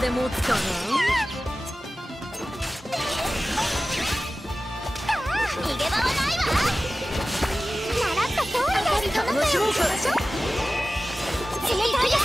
で持つかな逃げ場はないわ習った通りだ楽しもう冷たいよ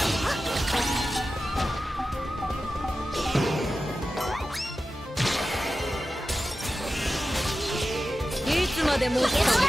いつまで持つか逃げ場は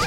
な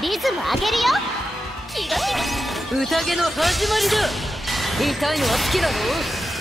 リズム上げるよ。気が気が宴の始まりだ。痛いのは好きなの？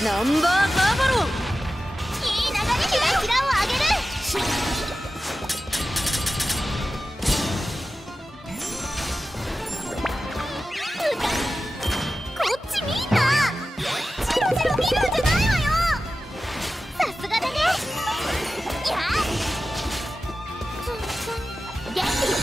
ナンバーバーバロンいい流れキラキラを上げる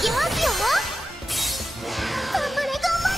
きますよ頑張れ頑張れ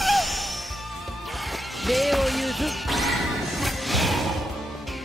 礼を言うぞ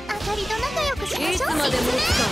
あかりと仲良くしましょういつまで持つかな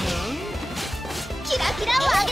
キラキラを上げ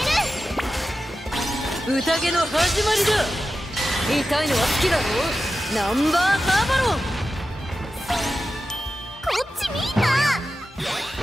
る宴の始まりだ痛いのは好きだろナンバーバーバロン。こっち見んな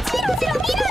チロチロ見る。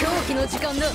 狂気の時間だ。行くよ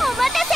お待たせ。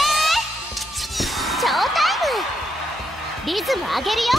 超タイム。リズム上げるよ。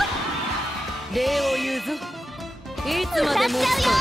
礼を言うぞ。いつまで持つか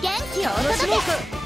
元気をおな楽し届け